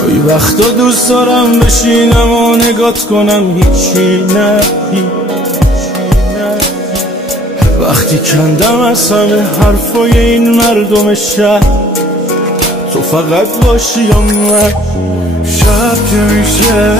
گاهی وقتا دوست دارم بشینم و نگات کنم هیچی نه. وقتی کندم از همه حرفای این مردم شهر تو فقط باشی یا من؟ شب که میشه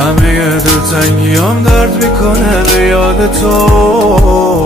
همه دلتنگیام درد می‌کنه به یاد تو.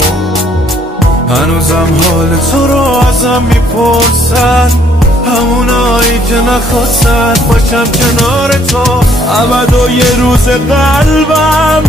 هنوزم حال تو رو ازم می‌پرسن. همونایی که نخواستن باشم کنار تو. ابد و یه روز قلبم.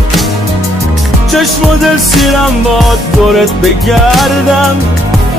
چشم و دل سیرم باد دورت بگردم.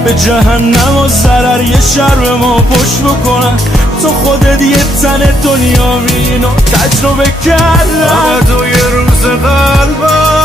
به جهنم و ضرر یه شر ما پشت بکنن تو خودت یه تن دنیا اینو تجربه کردم. ابد و یه روز قلبم.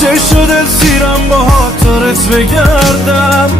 چشم و دل سیرم با دورت بگردم.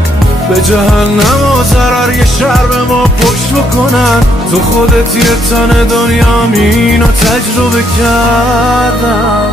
به جهنم و ضرر یه شر به ما پشت بکنن. تو خودت یه تن دنیا اینو تجربه کردم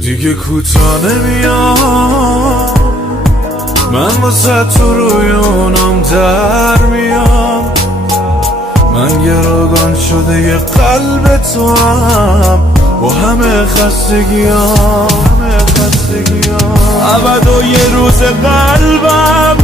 دیگه کوتا نمیام. من واسه تو روی اونم در یه قلب تو هم. با همه همه خستگیام ابد و یه روز قلبم.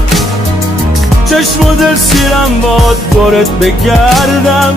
چشم و دل سیرم باد دورت بگردم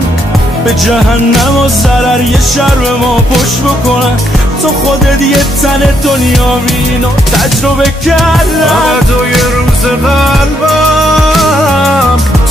به جهنم و ضرر یه شر به ما پشت بکنن تو خودت یه تن دنیا اینو تجربه کردم. ابد و یه روز قلبم.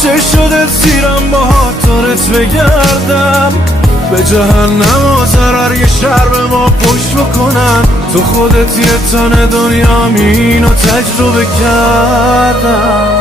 چه شده سیرم با دورت بگردم. به جهنم و ضرر یه شر به ما پشت بکنن. تو خودت یه تن دنیا اینو تجربه کردم.